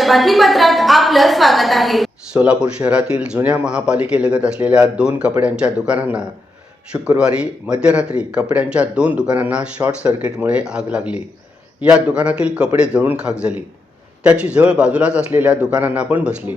आपलं स्वागत आहे. सोलापूर शहरातील जुन्या महापालिकेलगत असलेल्या दोन कपड्यांच्या दुकानांना शुक्रवारी मध्यरात्री कपड्यांच्या दोन दुकानांना शॉर्ट सर्किटमुळे आग लागली. या दुकानातील कपडे जळून खाक झाली. त्याची जळ बाजूलाच असलेल्या दुकानांना पण बसली.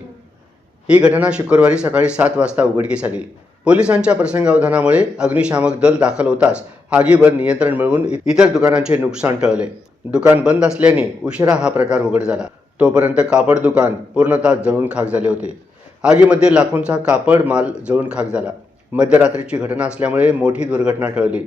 ही घटना शुक्रवारी सकाळी सात वाजता उघडकीस आली. पोलिसांच्या प्रसंगावधानामुळे अग्निशामक दल दाखल होताच आगीवर नियंत्रण मिळवून इतर दुकानांचे नुकसान टळले. दुकान बंद असल्याने उशिरा हा प्रकार उघड झाला. तोपर्यंत कापड दुकान पूर्णतः जळून खाक झाले होते. आगीमध्ये लाखोंचा कापड माल जळून खाक झाला. मध्यरात्रीची घटना असल्यामुळे मोठी दुर्घटना टळली.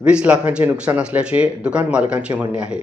वीस लाखांचे नुकसान असल्याचे दुकान मालकांचे म्हणणे आहे.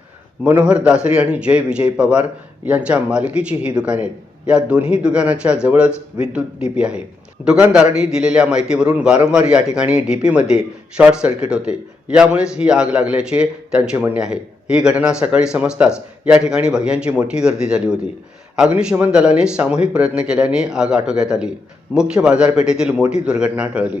मनोहर दासरी आणि जय विजय पवार यांच्या मालकीची ही दुकाने आहेत. या दोन्ही दुकानाच्या जवळच विद्युत डीपी आहे. दुकानदारांनी दिलेल्या माहितीवरून वारंवार या ठिकाणी डीपीमध्ये शॉर्ट सर्किट होते. यामुळेच ही आग लागल्याचे त्यांचे म्हणणे आहे. ही घटना सकाळी समजताच या ठिकाणी भग्यांची मोठी गर्दी झाली होती. अग्निशमन दलाने सामूहिक प्रयत्न केल्याने आग आटोक्यात आली. मुख्य बाजारपेठेतील मोठी दुर्घटना टळली.